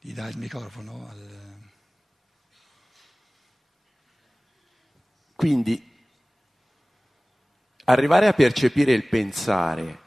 Gli dai il microfono al... Quindi arrivare a percepire il pensare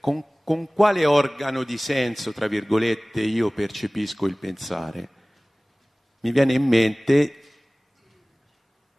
con, con, quale organo di senso, tra virgolette, io percepisco il pensare? Mi viene in mente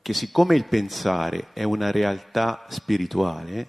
che siccome il pensare è una realtà spirituale,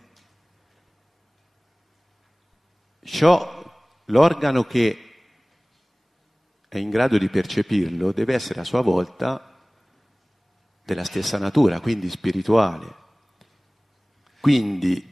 ciò, l'organo che è in grado di percepirlo deve essere a sua volta della stessa natura, quindi spirituale. Quindi,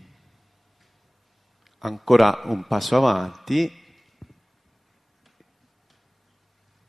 ancora un passo avanti,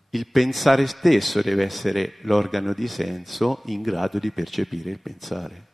il pensare stesso deve essere l'organo di senso in grado di percepire il pensare.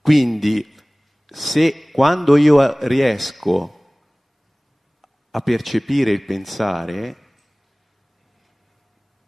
Quindi, se quando io riesco a percepire il pensare,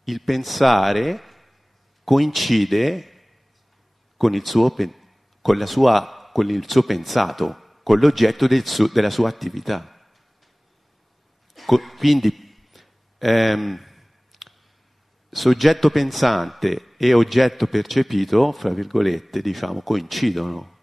il pensare coincide con il suo, con sua, con il suo pensato, con l'oggetto del su, della sua attività. quindi ehm, soggetto pensante e oggetto percepito, fra virgolette, diciamo, coincidono.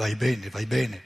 Vai bene, vai bene.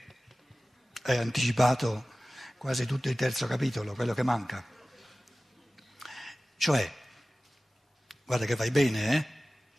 Hai anticipato quasi tutto il terzo capitolo, quello che manca. Cioè, guarda che vai bene,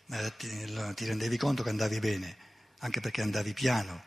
eh? Ti, ti rendevi conto che andavi bene, anche perché andavi piano.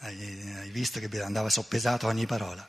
Hai, hai visto che andava soppesato ogni parola.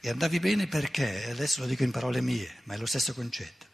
E andavi bene perché, adesso lo dico in parole mie, ma è lo stesso concetto.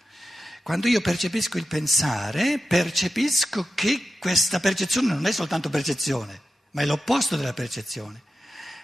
Quando io percepisco il pensare, percepisco che questa percezione non è soltanto percezione, ma è l'opposto della percezione.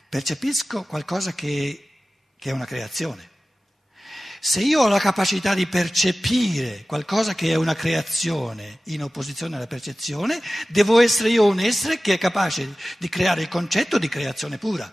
Percepisco qualcosa che, che è una creazione. Se io ho la capacità di percepire qualcosa che è una creazione in opposizione alla percezione, devo essere io un essere che è capace di creare il concetto di creazione pura.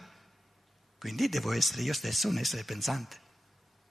Quindi devo essere io stesso un essere pensante,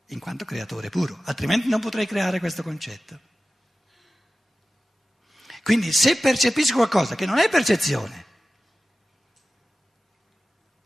in quanto creatore puro, altrimenti non potrei creare questo concetto. Quindi se percepisco qualcosa che non è percezione,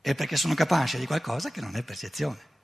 è perché sono capace di qualcosa che non è percezione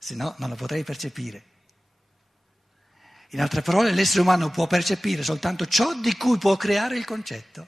se no non lo potrei percepire. In altre parole, l'essere umano può percepire soltanto ciò di cui può creare il concetto.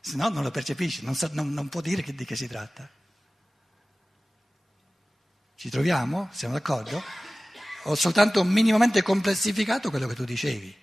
Se no non lo percepisce, non, sa, non, non può dire che, di che si tratta. Ci troviamo? Siamo d'accordo? Ho soltanto minimamente complessificato quello che tu dicevi,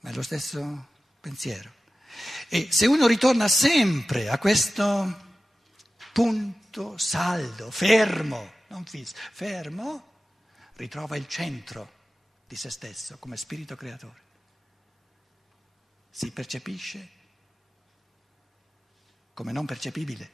ma è lo stesso pensiero. E se uno ritorna sempre a questo punto saldo, fermo, non fisso, fermo, ritrova il centro di se stesso come spirito creatore. Si percepisce come non percepibile,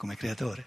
come creatore.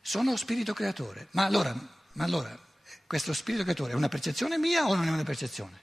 Sono spirito creatore, ma allora, ma allora questo spirito creatore è una percezione mia o non è una percezione?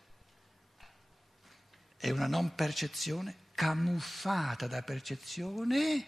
è una non percezione camuffata da percezione.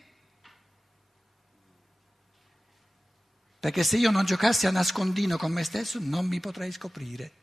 Perché se io non giocassi a nascondino con me stesso non mi potrei scoprire.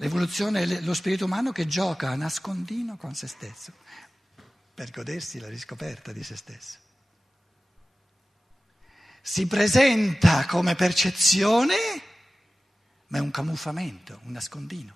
L'evoluzione è lo spirito umano che gioca a nascondino con se stesso per godersi la riscoperta di se stesso. Si presenta come percezione ma è un camuffamento, un nascondino,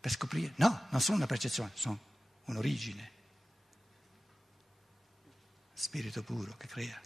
per scoprire. No, non sono una percezione, sono un'origine. Spirito puro che crea.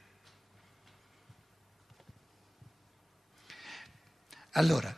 Allora,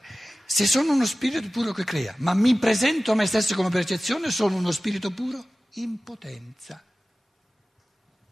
se sono uno spirito puro che crea, ma mi presento a me stesso come percezione, sono uno spirito puro in potenza.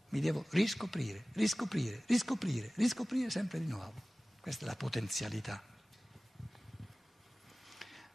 Mi devo riscoprire, riscoprire, riscoprire, riscoprire sempre di nuovo. Questa è la potenzialità.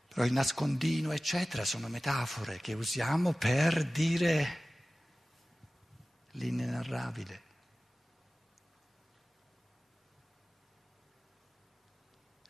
Però il nascondino, eccetera, sono metafore che usiamo per dire l'inenarrabile.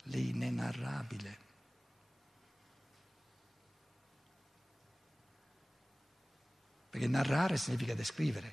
L'inenarrabile. Perché narrare significa descrivere,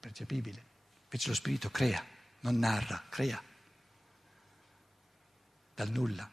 percepibile. Invece lo spirito crea, non narra, crea. Dal nulla.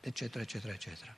Eccetera, eccetera, eccetera.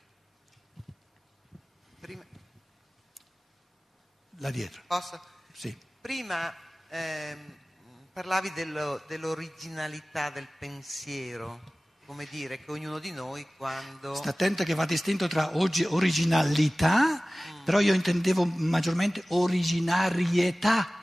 Prima, Là dietro. posso? Sì. Prima ehm, parlavi dello- dell'originalità del pensiero, come dire che ognuno di noi quando... Sta attenta che va distinto tra oggi originalità, però io intendevo maggiormente originarietà.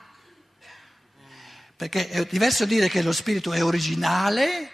Perché è diverso dire che lo spirito è originale,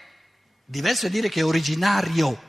diverso è dire che è originario.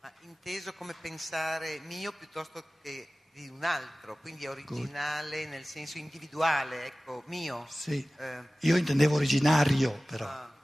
Ma inteso come pensare mio piuttosto che di un altro, quindi è originale nel senso individuale, ecco, mio. Sì. Eh, Io intendevo originario, però. ah.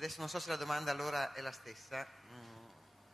Adesso non so se la domanda allora è la stessa. Mm,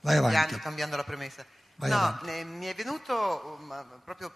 Vai avanti. cambiando, cambiando la premessa. Vai no, eh, mi è venuto um, proprio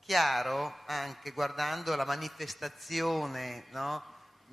chiaro anche guardando la manifestazione no,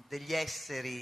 degli esseri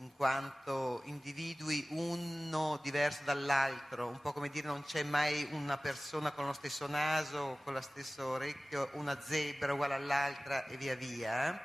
in quanto individui uno diverso dall'altro, un po' come dire non c'è mai una persona con lo stesso naso, con lo stesso orecchio, una zebra uguale all'altra e via via.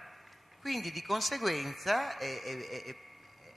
Quindi di conseguenza è, è- è-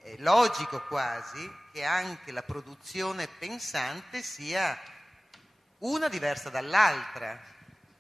è logico quasi che anche la produzione pensante sia una diversa dall'altra.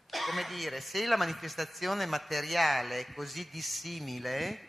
Come dire, se la manifestazione materiale è così dissimile,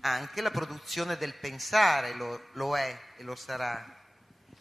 anche la produzione del pensare lo, lo è e lo sarà.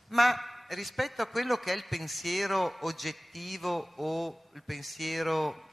Ma rispetto a quello che è il pensiero oggettivo o il pensiero,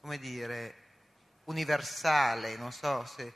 come dire, universale, non so se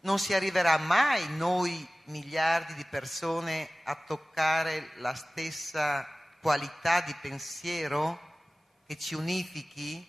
non si arriverà mai noi miliardi di persone a toccare la stessa qualità di pensiero che ci unifichi?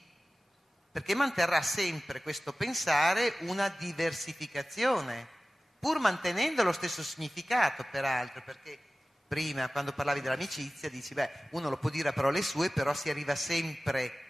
Perché manterrà sempre questo pensare una diversificazione, pur mantenendo lo stesso significato, peraltro, perché prima quando parlavi dell'amicizia dici, beh, uno lo può dire a parole sue, però si arriva sempre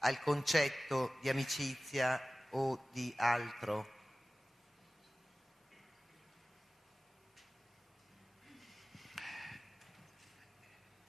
al concetto di amicizia o di altro.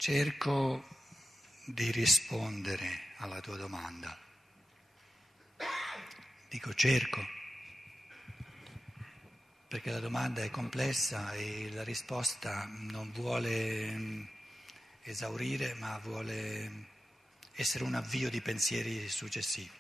Cerco di rispondere alla tua domanda. Dico cerco, perché la domanda è complessa e la risposta non vuole mm, esaurire, ma vuole essere un avvio di pensieri successivi.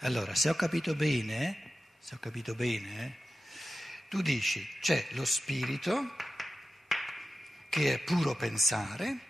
Allora, se ho capito bene, se ho capito bene, tu dici c'è lo spirito che è puro pensare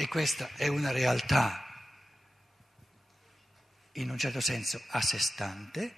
e questa è una realtà in un certo senso a sé stante,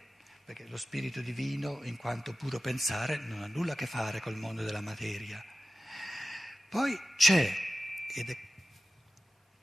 perché lo spirito divino in quanto puro pensare non ha nulla a che fare col mondo della materia. Poi c'è, ed è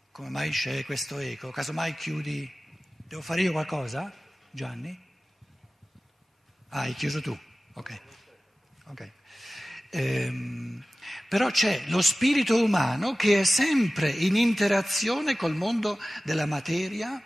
come mai c'è questo eco, casomai chiudi, devo fare io qualcosa? Gianni? Ah, hai chiuso tu, ok. ok. Ehm, però c'è lo spirito umano che è sempre in interazione col mondo della materia,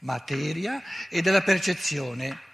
materia e della percezione.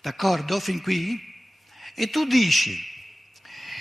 D'accordo fin qui? E tu dici,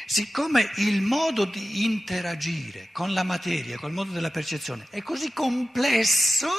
siccome il modo di interagire con la materia, col mondo della percezione è così complesso,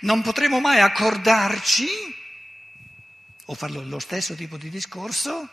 non potremo mai accordarci o fare lo stesso tipo di discorso,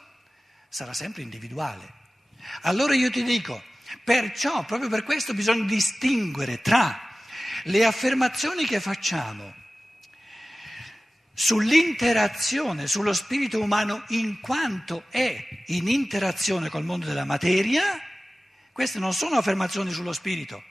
sarà sempre individuale. Allora io ti dico, perciò, proprio per questo bisogna distinguere tra le affermazioni che facciamo sull'interazione, sullo spirito umano in quanto è in interazione col mondo della materia, queste non sono affermazioni sullo spirito,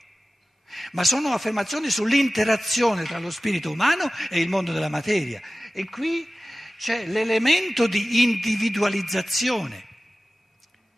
ma sono affermazioni sull'interazione tra lo spirito umano e il mondo della materia. E qui c'è l'elemento di individualizzazione.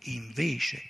Invece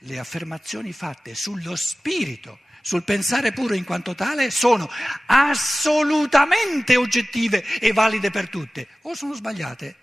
le affermazioni fatte sullo spirito, sul pensare puro in quanto tale, sono assolutamente oggettive e valide per tutte. O sono sbagliate?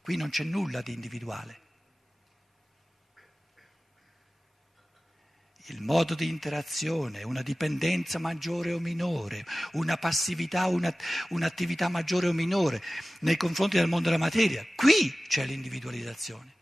Qui non c'è nulla di individuale. Il modo di interazione, una dipendenza maggiore o minore, una passività, una, un'attività maggiore o minore nei confronti del mondo della materia, qui c'è l'individualizzazione.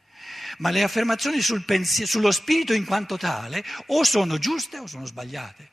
ma le affermazioni sul pensiero, sullo spirito in quanto tale o sono giuste o sono sbagliate.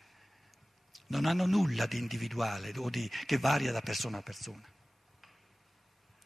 Non hanno nulla di individuale o di, che varia da persona a persona.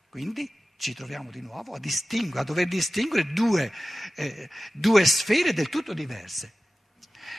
Quindi ci troviamo di nuovo a, a dover distinguere due, eh, due sfere del tutto diverse.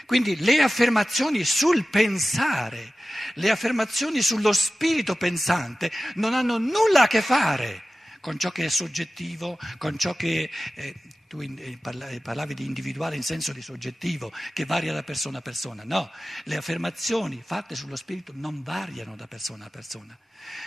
Quindi le affermazioni sul pensare, le affermazioni sullo spirito pensante non hanno nulla a che fare con ciò che è soggettivo, con ciò che eh, tu eh, parlavi di individuale in senso di soggettivo, che varia da persona a persona. No, le affermazioni fatte sullo spirito non variano da persona a persona,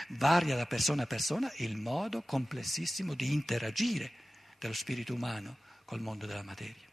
varia da persona a persona il modo complessissimo di interagire dello spirito umano col mondo della materia.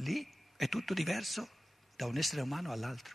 Lì è tutto diverso da un essere umano all'altro.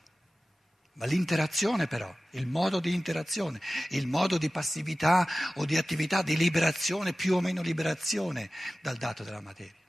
Ma l'interazione però, il modo di interazione, il modo di passività o di attività di liberazione, più o meno liberazione dal dato della materia.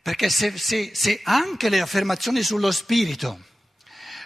Perché se, se, se anche le affermazioni sullo spirito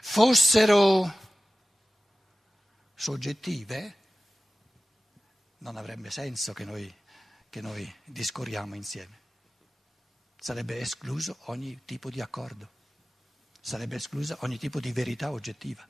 fossero soggettive, non avrebbe senso che noi, che noi discorriamo insieme. Sarebbe escluso ogni tipo di accordo sarebbe esclusa ogni tipo di verità oggettiva.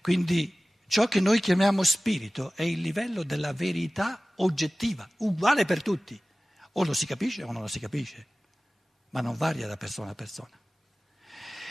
Quindi ciò che noi chiamiamo spirito è il livello della verità oggettiva, uguale per tutti. O lo si capisce o non lo si capisce, ma non varia da persona a persona.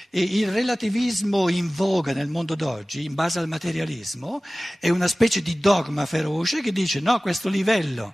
E il relativismo in voga nel mondo d'oggi, in base al materialismo, è una specie di dogma feroce che dice no, questo livello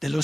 dello,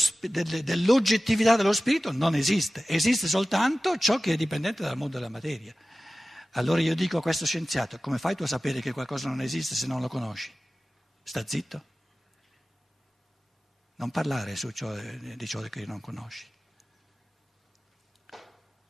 dell'oggettività dello spirito non esiste, esiste soltanto ciò che è dipendente dal mondo della materia. Allora io dico a questo scienziato, come fai tu a sapere che qualcosa non esiste se non lo conosci? Sta zitto. Non parlare ciò, di ciò che non conosci.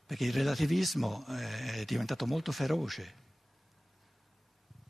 Perché il relativismo è diventato molto feroce.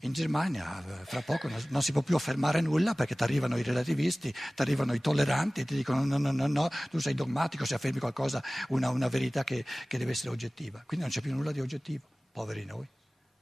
In Germania fra poco non si può più affermare nulla perché ti arrivano i relativisti, ti arrivano i tolleranti e ti dicono no, no, no, no, tu sei dogmatico se affermi qualcosa, una, una verità che, che deve essere oggettiva. Quindi non c'è più nulla di oggettivo. Poveri noi,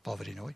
poveri noi.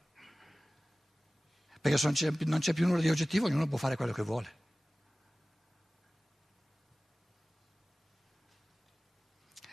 Perché se non c'è più nulla di oggettivo ognuno può fare quello che vuole.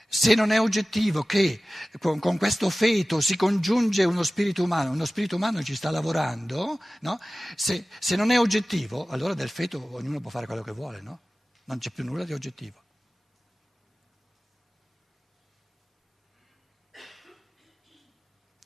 Se non è oggettivo che con, con, questo feto si congiunge uno spirito umano, uno spirito umano ci sta lavorando, no? se, se, non è oggettivo, allora del feto ognuno può fare quello che vuole, no? Non c'è più nulla di oggettivo.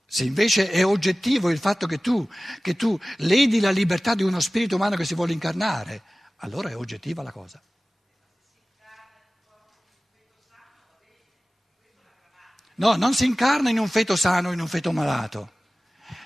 Se invece è oggettivo il fatto che tu, che tu ledi la libertà di uno spirito umano che si vuole incarnare, allora è oggettiva la cosa. No, non si incarna in un feto sano o in un feto malato.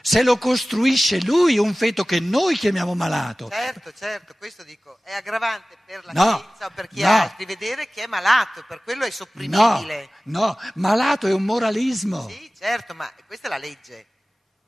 Se lo costruisce lui un feto che noi chiamiamo malato. Certo, certo, questo dico, è aggravante per la no, o per chi no. altri vedere che è malato, per quello è sopprimibile. No, no, malato è un moralismo. Sì, certo, ma questa è la legge.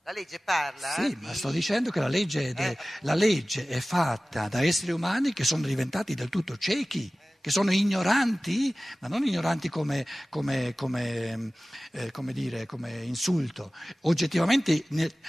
La legge parla. Sì, di... ma sto dicendo che la legge, è, eh. la legge è fatta da esseri umani che sono diventati del tutto ciechi che sono ignoranti, ma non ignoranti come, come, come, eh, come dire, insulto, oggettivamente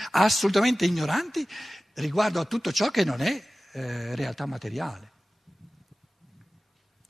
assolutamente ignoranti riguardo a tutto ciò che non è eh, realtà materiale.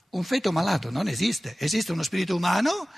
Un feto malato non esiste, esiste uno spirito umano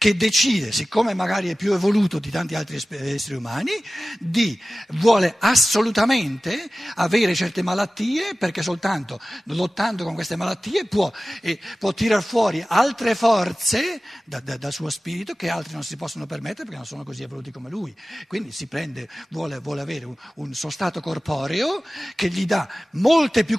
che decide, siccome magari è più evoluto di tanti altri esseri umani, di, vuole assolutamente avere certe malattie perché soltanto lottando con queste malattie può, eh, può tirar fuori altre forze da, da, dal suo spirito che altri non si possono permettere perché non sono così evoluti come lui. Quindi si prende, vuole, vuole avere un, un sostato corporeo che gli dà molte più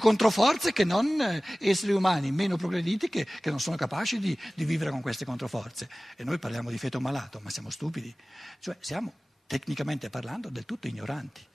controforze che non eh, esseri umani meno progrediti che, che non sono capaci di, di, vivere con queste controforze. Noi parliamo di feto malato, ma siamo stupidi. Cioè siamo, tecnicamente parlando, del tutto ignoranti.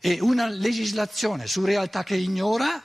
E una legislazione su realtà che ignora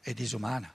è disumana.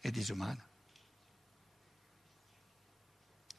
È disumana.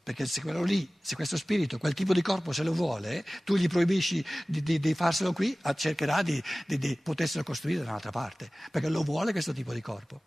Perché se quello lì, se questo spirito, quel tipo di corpo se lo vuole, tu gli proibisci di, di, di farselo qui, cercherà di, di poterselo costruire da un'altra parte, perché lo vuole questo tipo di corpo.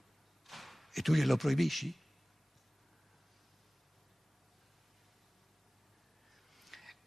E tu glielo proibisci?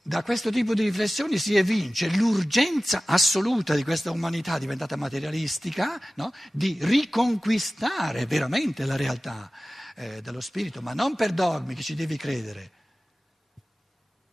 da questo tipo di riflessioni si evince l'urgenza assoluta di questa umanità diventata materialistica no? di riconquistare veramente la realtà eh, dello spirito, ma non per dogmi che ci devi credere,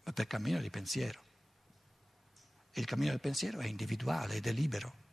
ma per cammino di pensiero. E il cammino del pensiero è individuale ed è libero.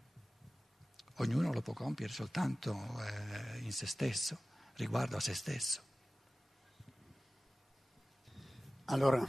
Ognuno lo può compiere soltanto eh, in se stesso, riguardo a se stesso. Allora,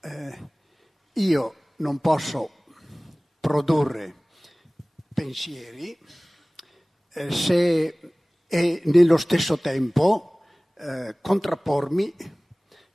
eh, io non posso produrre pensieri eh, se e nello stesso tempo eh, contrappormi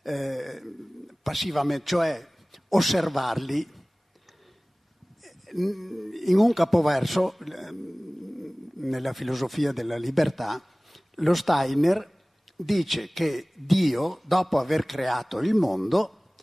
eh, passivamente, cioè osservarli. In un capoverso, nella filosofia della libertà, lo Steiner dice che Dio, dopo aver creato il mondo,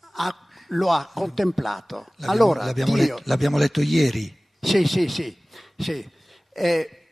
ha, lo ha contemplato. L'abbiamo, allora, l'abbiamo, Dio, letto, l'abbiamo letto ieri. Sì, sì, sì. sì. Eh,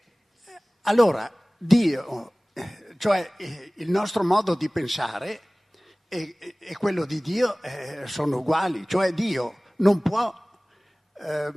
allora, Dio, cioè il nostro modo di pensare e, e quello di Dio eh, sono uguali, cioè Dio non può eh,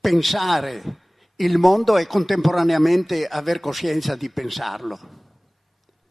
pensare il mondo e contemporaneamente aver coscienza di pensarlo,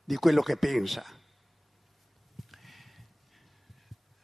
di quello che pensa.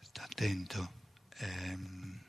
Sta attento. Ehm,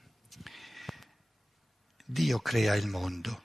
Dio crea il mondo.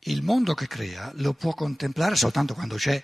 Il mondo che crea lo può contemplare soltanto quando c'è,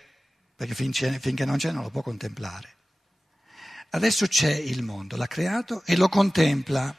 perché finché non c'è non lo può contemplare. Adesso c'è il mondo, l'ha creato e lo contempla.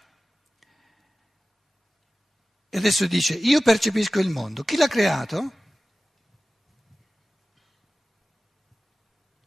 E adesso dice, io percepisco il mondo. Chi l'ha creato?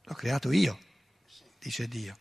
L'ho creato io, dice Dio.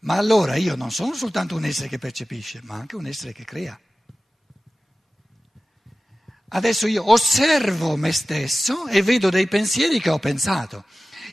Ma allora io non sono soltanto un essere che percepisce, ma anche un essere che crea. Adesso io osservo me stesso e vedo dei pensieri che ho pensato.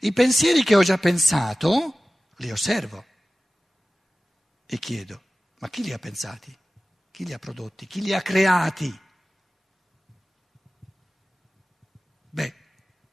I pensieri che ho già pensato li osservo e chiedo, ma chi li ha pensati? Chi li ha prodotti? Chi li ha creati? Beh,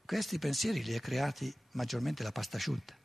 questi pensieri li ha creati maggiormente la pasta asciutta.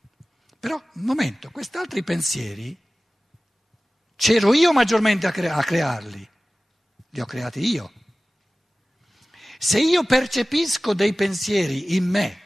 Però, un momento, quest'altri pensieri c'ero io maggiormente a, cre- a crearli, li ho creati io. Se io percepisco dei pensieri in me,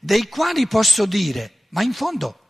dei quali posso dire, ma in fondo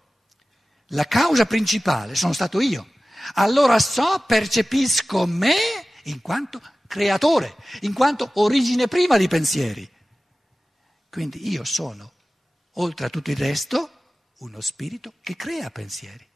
la causa principale sono stato io, allora so, percepisco me in quanto creatore, in quanto origine prima di pensieri. Quindi io sono, oltre a tutto il resto, uno spirito che crea pensieri.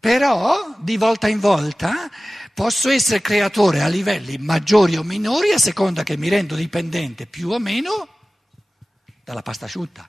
Però di volta in volta posso essere creatore a livelli maggiori o minori a seconda che mi rendo dipendente più o meno dalla pasta asciutta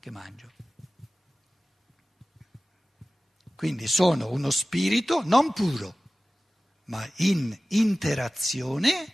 che mangio. Quindi sono uno spirito non puro, ma in interazione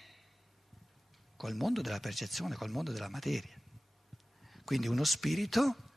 col mondo della percezione, col mondo della materia. Quindi uno spirito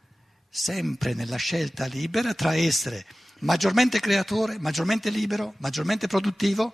sempre nella scelta libera tra essere maggiormente creatore, maggiormente libero, maggiormente produttivo,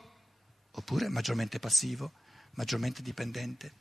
oppure maggiormente passivo, maggiormente dipendente.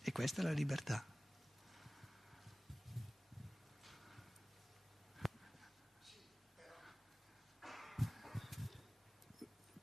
E questa è la libertà.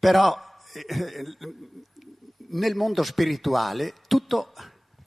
Però eh, nel mondo spirituale tutto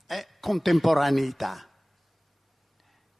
è contemporaneità.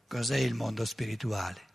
Cos'è il mondo spirituale?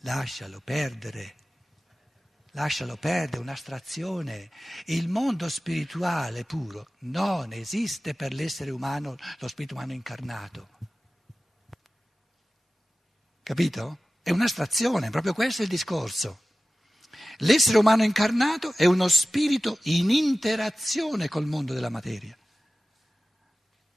lascialo perdere, lascialo perdere, un'astrazione. Il mondo spirituale puro non esiste per l'essere umano, lo spirito umano incarnato. Capito? È un'astrazione, proprio questo è il discorso. L'essere umano incarnato è uno spirito in interazione col mondo della materia.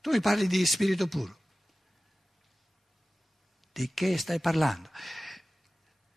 Tu mi parli di spirito puro. Di che stai parlando?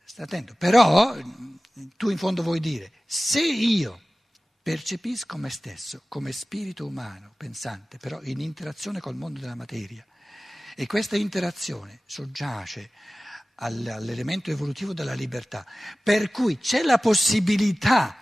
Stai attento. Però tu in fondo vuoi dire, se io percepisco me stesso come spirito umano, pensante, però in interazione col mondo della materia, e questa interazione soggiace all'elemento evolutivo della libertà, per cui c'è la possibilità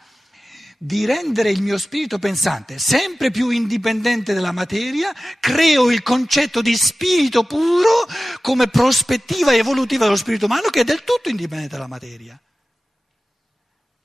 di rendere il mio spirito pensante sempre più indipendente dalla materia, creo il concetto di spirito puro come prospettiva evolutiva dello spirito umano che è del tutto indipendente dalla materia.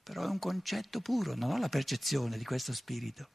Però è un concetto puro, non ho la percezione di questo spirito.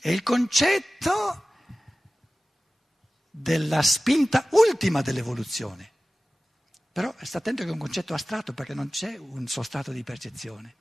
È il concetto della spinta ultima dell'evoluzione. Però sta attento che è un concetto astratto perché non c'è un sostrato di percezione.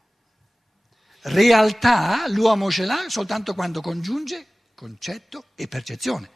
Realtà l'uomo ce l'ha soltanto quando congiunge concetto e percezione.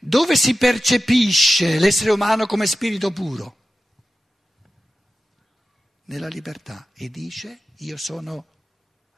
Dove si percepisce l'essere umano come spirito puro? Nella libertà e dice io sono,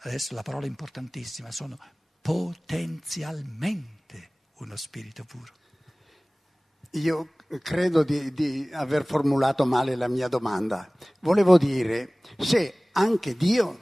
adesso la parola importantissima, sono potenzialmente uno spirito puro. Io credo di, di, aver formulato male la mia domanda. Volevo dire se anche Dio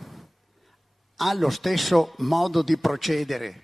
ha lo stesso modo di procedere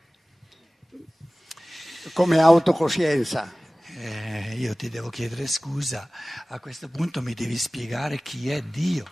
come autocoscienza. Eh, io ti devo chiedere scusa, a questo punto mi devi spiegare chi è Dio.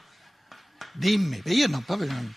Dimmi, io non, proprio non,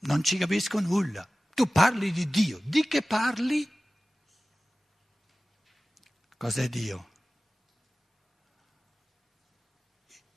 non ci capisco nulla. Tu parli di Dio, di che parli? Cos'è Dio?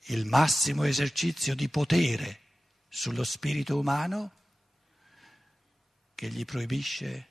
Il massimo esercizio di potere sullo spirito umano che gli proibisce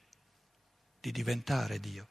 di diventare Dio.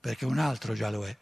Perché un altro già lo è.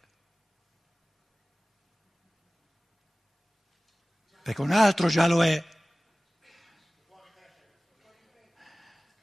Perché un altro già lo è.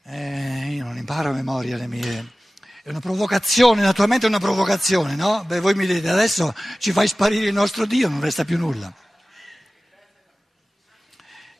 Eh, io non imparo a memoria le mie è una provocazione, naturalmente è una provocazione, no? Beh, voi mi dite adesso ci fai sparire il nostro Dio, non resta più nulla.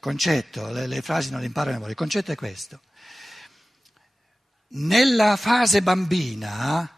Concetto, le, le frasi non le imparo a memoria, il concetto è questo. Nella fase bambina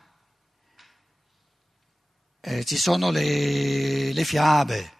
eh, ci sono le, le fiabe,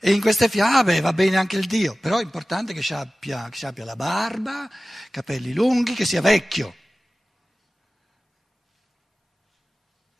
e in queste fiabe va bene anche il Dio, però è importante che abbia, che abbia la barba, capelli lunghi, che sia vecchio.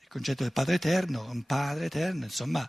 Il concetto del Padre Eterno, un Padre Eterno, insomma,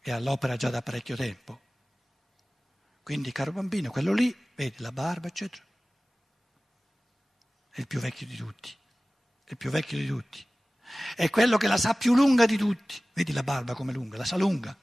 è all'opera già da parecchio tempo. Quindi, caro bambino, quello lì, vedi, la barba, eccetera, è il più vecchio di tutti, è il più vecchio di tutti. È quello che la sa più lunga di tutti. Vedi la barba come lunga, la sa lunga.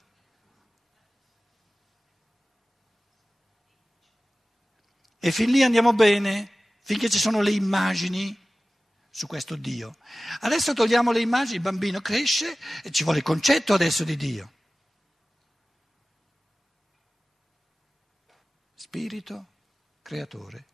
E fin lì andiamo bene, finché ci sono le immagini su questo Dio. Adesso togliamo le immagini, il bambino cresce e ci vuole il concetto adesso di Dio. Spirito creatore.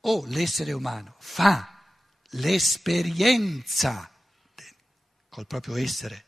O l'essere umano fa l'esperienza col proprio essere,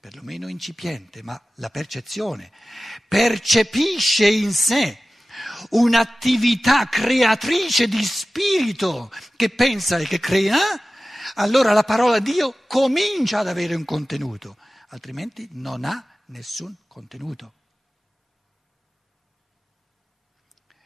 perlomeno incipiente, ma la percezione, percepisce in sé un'attività creatrice di spirito che pensa e che crea, allora la parola Dio comincia ad avere un contenuto, altrimenti non ha nessun contenuto.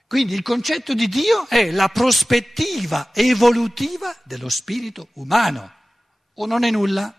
Quindi il concetto di Dio è la prospettiva evolutiva dello spirito umano, o non è nulla?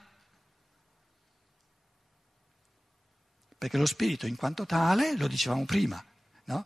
Perché lo spirito in quanto tale, lo dicevamo prima, no?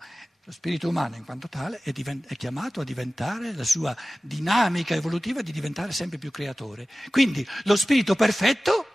Lo spirito umano in quanto tale è, divent- è, chiamato a diventare, la sua dinamica evolutiva di diventare sempre più creatore. Quindi lo spirito perfetto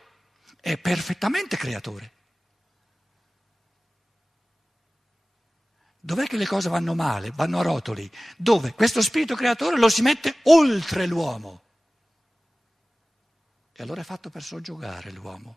è perfettamente creatore. Dov'è che le cose vanno male, vanno a rotoli? Dove? Questo spirito creatore lo si mette oltre l'uomo. E allora è fatto per soggiogare l'uomo,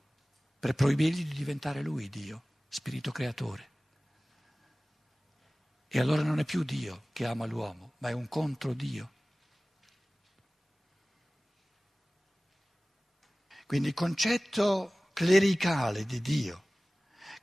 per proibirgli di diventare lui Dio, spirito creatore. E allora non è più Dio che ama l'uomo, ma è un contro Dio. Quindi il concetto clericale di Dio,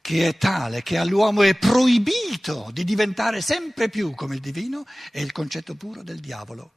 che è tale che all'uomo è proibito di diventare sempre più come il divino, è il concetto puro del diavolo,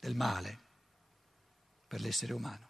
del male per l'essere umano.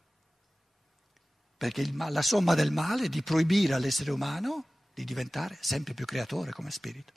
Perché il, la somma del male è di proibire all'essere umano di diventare sempre più creatore come spirito.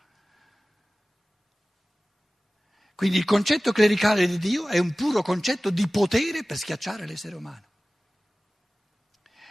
Quindi il concetto clericale di Dio è un puro concetto di potere per schiacciare l'essere umano.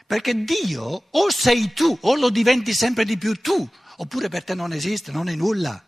Perché Dio o sei tu o lo diventi sempre di più tu, oppure per te non esiste, non è nulla.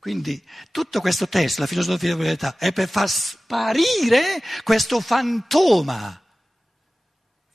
Quindi tutto questo testo, la filosofia della verità, è per far sparire questo fantoma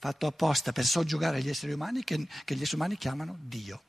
fatto apposta per soggiogare gli esseri umani che, che gli esseri umani chiamano Dio.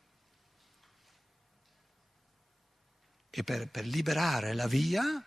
E per, per liberare la via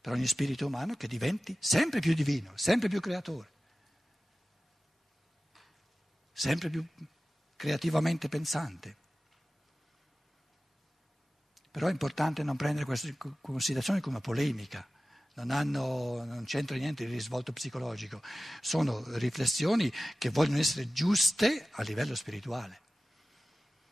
per ogni spirito umano che diventi sempre più divino, sempre più creatore, sempre più creativamente pensante. Però è importante non prendere queste considerazioni come polemica non, hanno, non c'entra niente di risvolto psicologico, sono riflessioni che vogliono essere giuste a livello spirituale.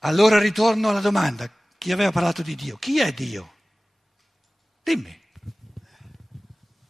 Allora ritorno alla domanda, chi aveva parlato di Dio? Chi è Dio? Dimmi,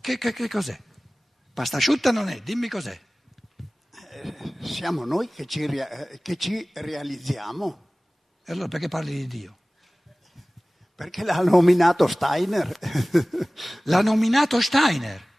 che, che, che cos'è? Pasta asciutta non è, dimmi cos'è. Eh, siamo noi che ci, che ci realizziamo. E allora perché parli di Dio? Perché l'ha nominato Steiner. L'ha nominato Steiner?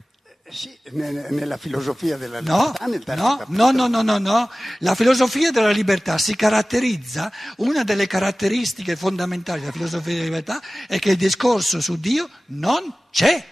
Sì, nella filosofia della libertà. No, no, no, no, no. La filosofia della libertà si caratterizza, una delle caratteristiche fondamentali della filosofia della libertà è che il discorso su Dio non c'è.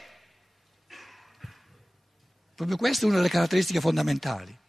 Proprio questa è una delle caratteristiche fondamentali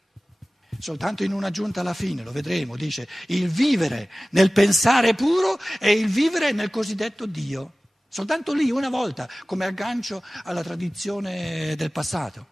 soltanto in una giunta alla fine, lo vedremo, dice il vivere nel pensare puro e il vivere nel cosiddetto Dio. Soltanto lì, una volta, come aggancio alla tradizione del passato.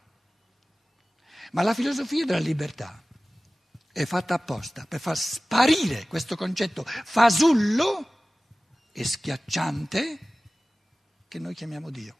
Ma la filosofia della libertà è fatta apposta per far sparire questo concetto fasullo e schiacciante che noi chiamiamo Dio.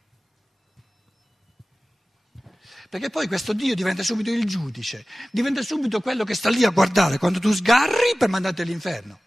Perché poi questo Dio diventa subito il giudice, diventa subito quello che sta lì a guardare quando tu sgarri per mandarti all'inferno.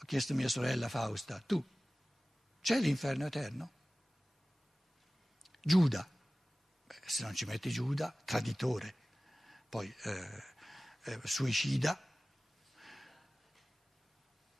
Ho chiesto a mia sorella Fausta, tu, c'è l'inferno eterno? Giuda, Beh, se non ci metti Giuda, traditore, poi eh, eh, suicida,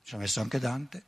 ci ha messo anche Dante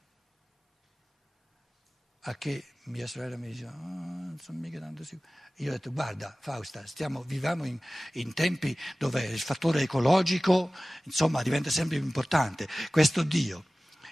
a che mia sorella mi dice, oh, non sono mica tanto sicuro. Io ho detto, guarda Fausta, stiamo, viviamo in, in, tempi dove il fattore ecologico insomma, diventa sempre più importante. Questo Dio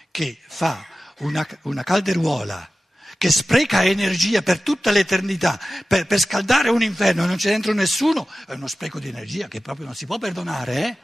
che fa una, una calderuola che spreca energia per tutta l'eternità, per, per, scaldare un inferno e non c'è dentro nessuno, è uno spreco di energia che proprio non si può perdonare. Eh?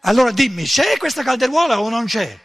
Allora dimmi, c'è questa calderuola o non c'è?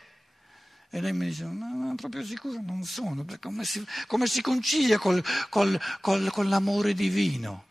E lei mi dice, no, no, proprio sicuro non sono, come si, come si concilia col, col, col, con l'amore divino?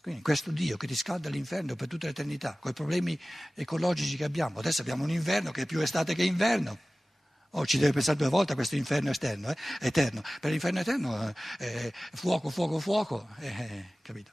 Quindi questo Dio che ti scalda l'inferno per tutta l'eternità, con i problemi ecologici che abbiamo, adesso abbiamo un inverno che è più estate che inverno, oh, ci deve pensare due volte a questo inferno esterno, eh? eterno. Per l'inferno eterno eh, fuoco, fuoco, fuoco, eh, capito?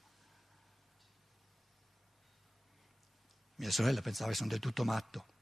Mia sorella pensava che sono del tutto matto.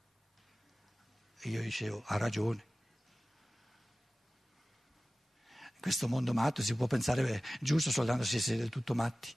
E io dicevo, ha ragione. In questo mondo matto si può pensare beh, giusto soltanto se si del tutto matti.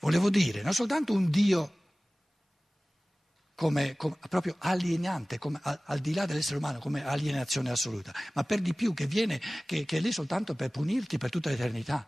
Volevo dire, non soltanto un Dio come, come, proprio alienante, come, al, al, di là dell'essere umano, come alienazione assoluta, ma per di più che viene, che, che è lì soltanto per punirti per tutta l'eternità.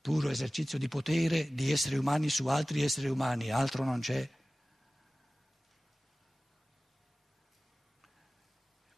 Puro esercizio di potere di esseri umani su altri esseri umani, altro non c'è.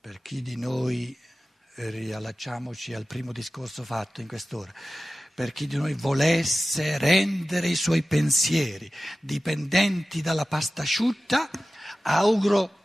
Per chi di noi, eh, riallacciamoci al primo discorso fatto in quest'ora, per chi di noi volesse rendere i suoi pensieri dipendenti dalla pasta asciutta, auguro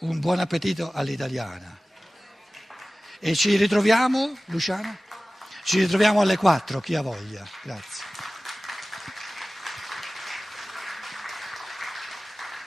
un buon appetito all'italiana. E ci ritroviamo, Luciano? Ci ritroviamo alle 4, chi ha voglia. Grazie.